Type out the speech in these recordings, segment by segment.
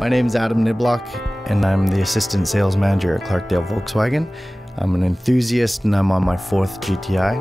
My name is Adam Niblock, and I'm the assistant sales manager at Clarkdale Volkswagen. I'm an enthusiast, and I'm on my fourth GTI.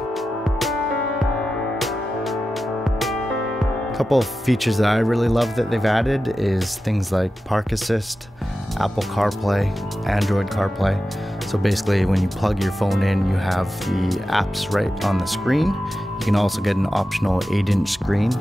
A couple of features that I really love that they've added is things like Park Assist, Apple CarPlay, Android CarPlay. So basically, when you plug your phone in, you have the apps right on the screen. You can also get an optional 8 inch screen.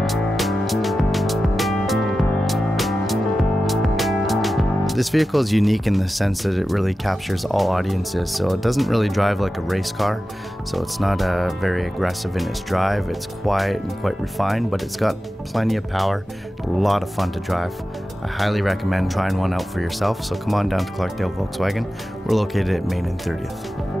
This vehicle is unique in the sense that it really captures all audiences. So it doesn't really drive like a race car. So it's not uh, very aggressive in its drive. It's quiet and quite refined, but it's got plenty of power, a lot of fun to drive. I highly recommend trying one out for yourself. So come on down to Clarkdale Volkswagen. We're located at Main and 30th.